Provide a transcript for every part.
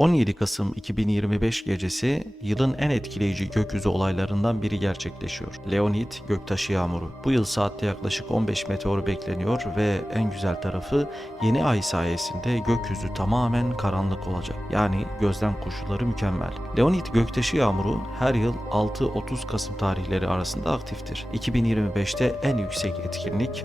17 Kasım 2025 gecesi yılın en etkileyici gökyüzü olaylarından biri gerçekleşiyor. Leonid göktaşı yağmuru. Bu yıl saatte yaklaşık 15 meteor bekleniyor ve en güzel tarafı yeni ay sayesinde gökyüzü tamamen karanlık olacak. Yani gözlem koşulları mükemmel. Leonid göktaşı yağmuru her yıl 6-30 Kasım tarihleri arasında aktiftir. 2025'te en yüksek etkinlik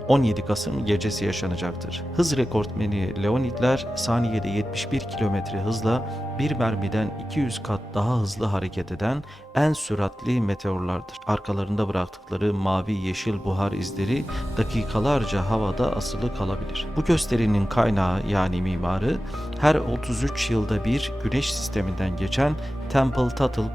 17 Kasım gecesi yaşanacaktır. Hız rekortmeni Leonidler saniyede 71 km hızla bir mermiden 200 kat daha hızlı hareket eden en süratli meteorlardır. Arkalarında bıraktıkları mavi yeşil buhar izleri dakikalarca havada asılı kalabilir. Bu gösterinin kaynağı yani mimarı her 33 yılda bir güneş sisteminden geçen Temple Tuttle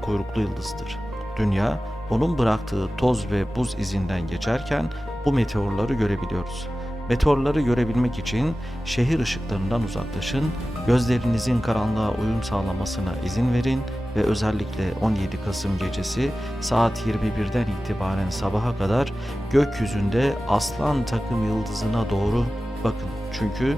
kuyruklu yıldızdır. Dünya onun bıraktığı toz ve buz izinden geçerken bu meteorları görebiliyoruz. Meteorları görebilmek için şehir ışıklarından uzaklaşın, gözlerinizin karanlığa uyum sağlamasına izin verin ve özellikle 17 Kasım gecesi saat 21'den itibaren sabaha kadar gökyüzünde aslan takım yıldızına doğru bakın. Çünkü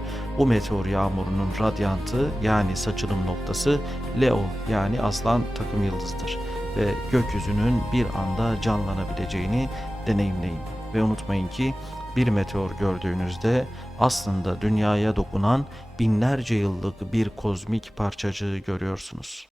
bu meteor yağmurunun radyantı yani saçılım noktası Leo yani aslan takım yıldızıdır ve gökyüzünün bir anda canlanabileceğini deneyimleyin. Ve unutmayın ki bir meteor gördüğünüzde aslında dünyaya dokunan binlerce yıllık bir kozmik parçacığı görüyorsunuz.